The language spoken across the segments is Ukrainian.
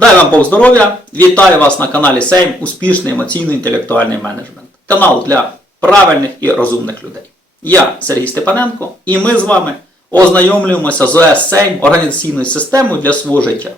Дай вам Бог здоров'я! Вітаю вас на каналі Сейм Успішний емоційно-інтелектуальний менеджмент. Канал для правильних і розумних людей. Я Сергій Степаненко, і ми з вами ознайомлюємося з ОС Сейм організаційною системою для свого життя.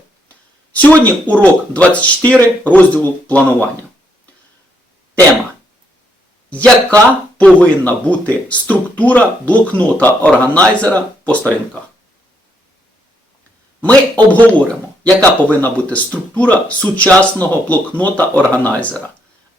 Сьогодні урок 24 розділу планування. Тема. Яка повинна бути структура блокнота органайзера по сторінках? Ми обговоримо, яка повинна бути структура сучасного блокнота органайзера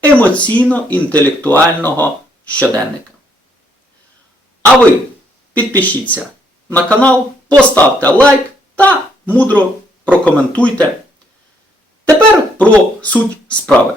емоційно-інтелектуального щоденника. А ви підпишіться на канал, поставте лайк та мудро прокоментуйте. Тепер про суть справи.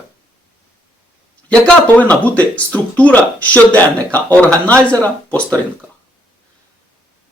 Яка повинна бути структура щоденника органайзера по сторінках?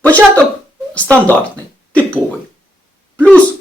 Початок стандартний, типовий. Плюс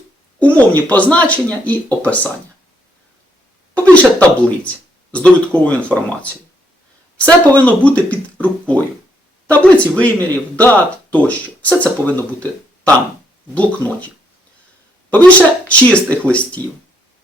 умовні позначення і описання. Побільше таблиць з довідковою інформацією. Все повинно бути під рукою. Таблиці вимірів, дат тощо. Все це повинно бути там, в блокноті. Побільше чистих листів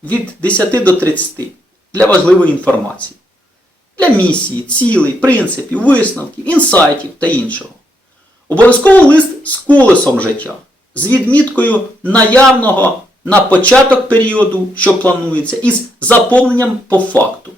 від 10 до 30 для важливої інформації. Для місії, цілей, принципів, висновків, інсайтів та іншого. Обов'язково лист з колесом життя, з відміткою наявного на початок періоду, що планується, і з заповненням по факту.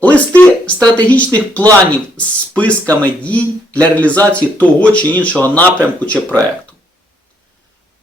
Листи стратегічних планів з списками дій для реалізації того чи іншого напрямку чи проєкту.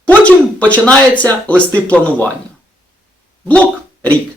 Потім починаються листи планування. Блок рік.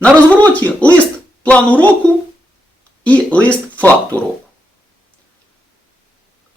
На розвороті лист плану року і лист факту року.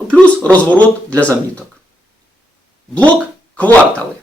Плюс розворот для заміток. Блок квартали.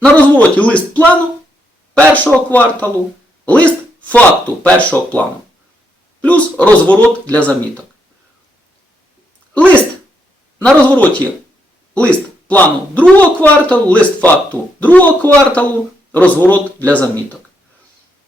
На розвороті лист плану першого кварталу, лист факту першого плану. Плюс розворот для заміток. Лист на розвороті лист плану другого кварталу, лист факту другого кварталу, розворот для заміток.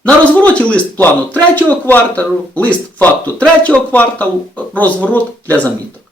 На розвороті лист плану третього кварталу, лист факту третього кварталу, розворот для заміток.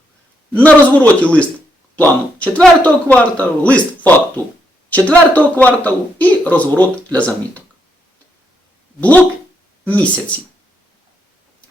На розвороті лист плану четвертого кварталу, лист факту четвертого кварталу і розворот для заміток. Блок місяців.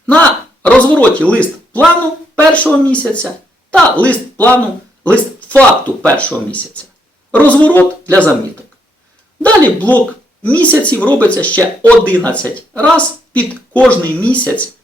На розвороті лист плану першого місяця та лист плану, лист факту першого місяця. Розворот для заміток. Далі блок місяців робиться ще 11 раз під кожний місяць,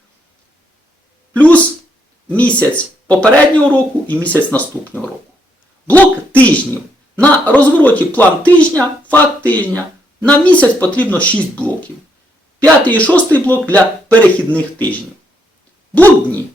плюс місяць попереднього року і місяць наступного року. Блок тижнів. На розвороті план тижня, факт тижня. На місяць потрібно 6 блоків. П'ятий і шостий блок для перехідних тижнів. Блок дні.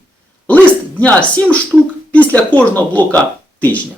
Лист дня 7 штук після кожного блока тижня.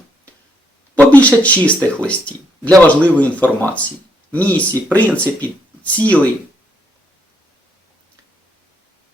Побільше чистих листів для важливої інформації. Місій, принципів, цілей.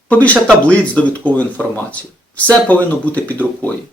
Побільше таблиць з довідковою інформацією. Все повинно бути під рукою.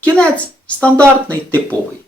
Кінець стандартний, типовий.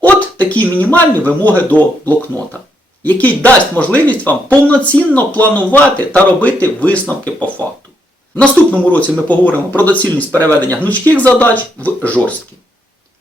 От такі мінімальні вимоги до блокнота, який дасть можливість вам повноцінно планувати та робити висновки по факту. В наступному році ми поговоримо про доцільність переведення гнучких задач в жорсткі.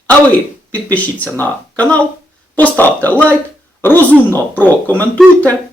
А ви підпишіться на канал, поставте лайк, розумно прокоментуйте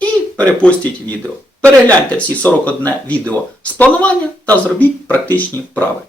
і перепостіть відео. Перегляньте всі 41 відео з планування та зробіть практичні вправи.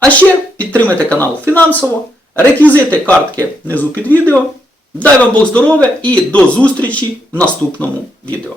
А ще підтримайте канал фінансово, реквізити картки внизу під відео. Дай вам Бог здоров'я і до зустрічі в наступному відео.